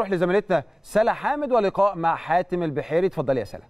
نروح لزميلتنا سلا حامد ولقاء مع حاتم البحيري. اتفضلي يا سلا.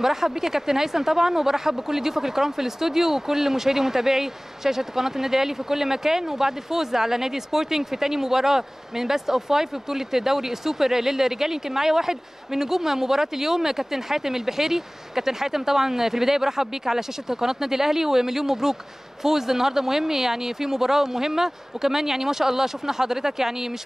برحب بيك يا كابتن هيثم طبعا وبرحب بكل ضيوفك الكرام في الاستوديو وكل مشاهدي ومتابعي شاشة قناة النادي الأهلي في كل مكان. وبعد الفوز على نادي سبورتنج في ثاني مباراة من best of five في بطولة دوري السوبر للرجال يمكن معايا واحد من نجوم مباراة اليوم كابتن حاتم البحيري. كابتن حاتم طبعا في البداية برحب بيك على شاشة قناة النادي الأهلي ومليون مبروك. فوز النهارده مهم يعني في مباراة مهمة. وكمان يعني ما شاء الله شفنا حضرتك يعني مش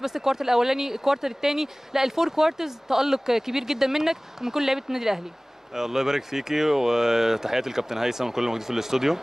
بس ال quarter الأولاني ال quarter الثاني لا ال four quarters تألق كبير جدا منك ومن كل لعيبة النادي الأهلي. الله يبارك فيكي وتحياتي للكابتن هيثم وكل الموجودين في الاستوديو.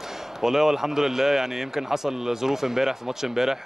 والله هو الحمد لله يعني يمكن حصل ظروف امبارح في ماتش امبارح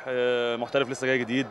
محترف لسه جاي جديد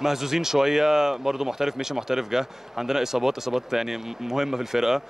مهزوزين شوية برضه محترف مشي محترف جه. عندنا إصابات إصابات يعني مهمة في الفرقة.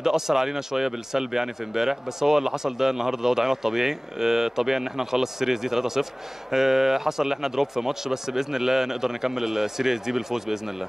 ده أثر علينا شوية بالسلب يعني في امبارح بس هو اللي حصل ده النهارده ده وضعنا الطبيعي. الطبيعي إن إحنا نخلص ال series دي 3-0 حصل إن إحنا drop في ماتش بس بإذن الله نقدر نكمل ال series دي بالفوز بإذن الله.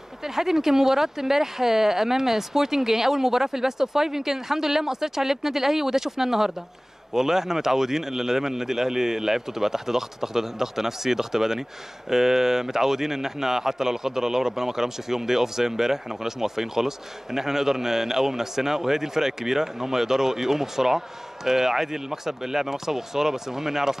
كابتن حاتم يمكن مباراة امبارح أمام سبورتنج يعني أول مباراة في ال best of five يمكن الحمد لله ما أثرتش على لعيبه النادي الأهلي وده شفناه النهارده. والله إحنا متعودين ان دايما النادي الأهلي لعيبته تبقى تحت ضغط ضغط ضغط نفسي ضغط بدني. آه متعودين ان إحنا حتى لو لا قدر الله ربنا ما كرمش في يوم day off زي امبارح إحنا ما كناش موفقين خالص. ان إحنا نقدر نقوم نفسنا وهي دي الفرق الكبيرة ان هم يقدروا يقوموا بسرعة. آه عادي المكسب اللعبه مكسب وخسارة بس المهم نعرف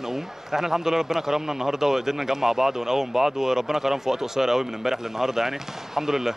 نقوم. إحنا الحمد لله ربنا كرمنا النهارده وقدرنا نجمع بعض ونقوم بعض وربنا كرم في وقت قصير قوي من امبارح للنهاردة يعني. الحمد لله.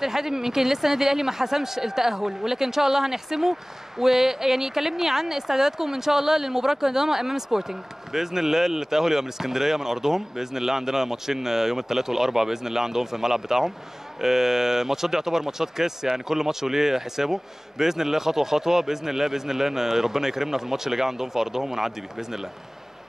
كابتن حاتم يمكن لسه النادي الأهلي ما حسمش التأهل ولكن إن شاء الله هنحسمه. ويعني كلمني عن استعداداتكم إن شاء الله للمباراة القادمة أمام سبورتنج. بإذن الله التأهل يبقى من اسكندرية من أرضهم. بإذن الله عندنا ماتشين يوم الثلاث والأربع بإذن الله عندهم في الملعب بتاعهم. الماتشات دي يعتبر ماتشات كاس يعني كل ماتش وليه حسابه. بإذن الله خطوة خطوة بإذن الله بإذن الله ربنا يكرمنا في الماتش اللي جاي عندهم في أرضهم ونعدي بيه بإذن الله.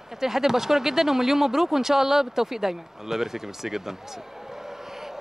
كابتن حاتم بشكرك جدا ومليون مبروك وإن شاء الله بالتوفيق دايما. الله يبارك فيك ميرسي جدا.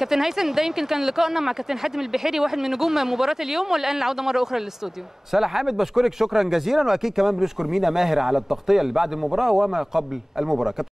كابتن هيثم ده يمكن كان لقائنا مع كابتن حاتم البحيري واحد من نجوم مباراة اليوم والآن العودة مرة أخرى للاستوديو. سلا حامد بشكرك شكرا جزيلا وأكيد كمان بنشكر مينا ماهر على التغطية اللي بعد المباراة وما قبل المباراة.